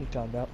He talking about?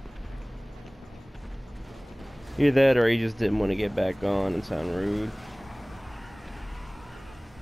Either that or he just didn't want to get back on and sound rude.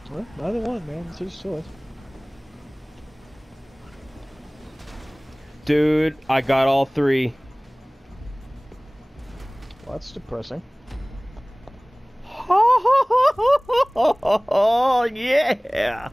Well, neither one, man. It's his choice. Dude, I got all three. Well, that's depressing. Oh, yeah.